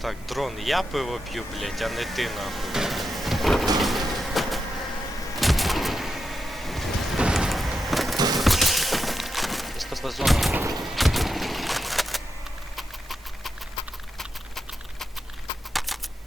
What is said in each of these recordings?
Так, дрон, я пиво п'ю, блять, а не ти нахуй. Зона.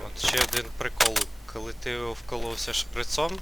От ще один прикол. Коли ти вколовся шприцом,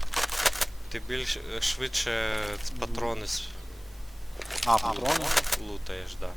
ти більш е, швидше патрони А, патрони? лутаєш, да.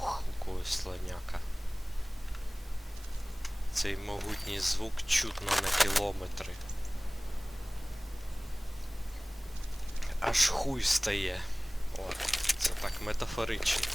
Ух, у когось слоняка. Цей могутній звук чутно на кілометри. Аж хуй стає. От, це так метафорично.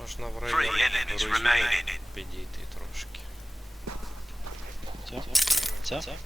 Можна в район enemies руїни remaining. підійти трошки. Ця? Ця?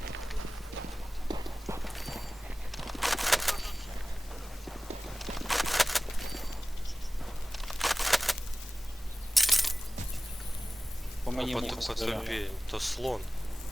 По А мені по, муха по тобі, то слон.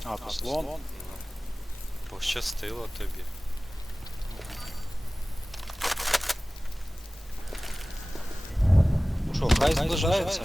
А, то слон? Ну, Пощастило тобі. Ну що, хай зближається.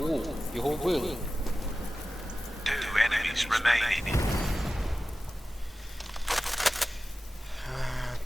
О, його вбили. Two enemies remaining.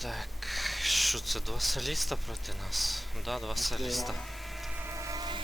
Так, що це, два соліста проти нас? Да, два соліста.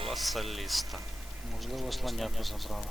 Два соліста. Можливо, слоняку забрали.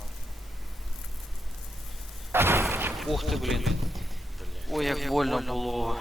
Ух ти, блін. Блін. Ой, як больно було.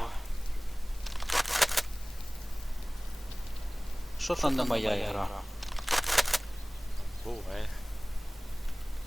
Що там не моя гра? Буває.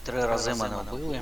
Три рази мене вбили.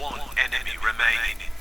One enemy remaining.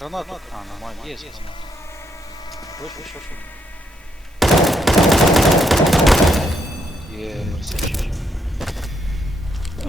Гранату? А, нормально, є граната. Точно, що що? Є, красавчик.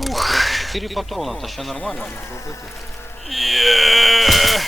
Ух! Чотири патрона, то ще нормально, не робити. Є!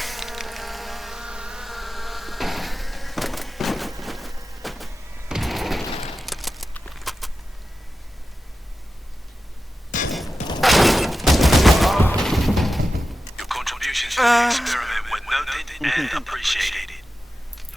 And appreciated.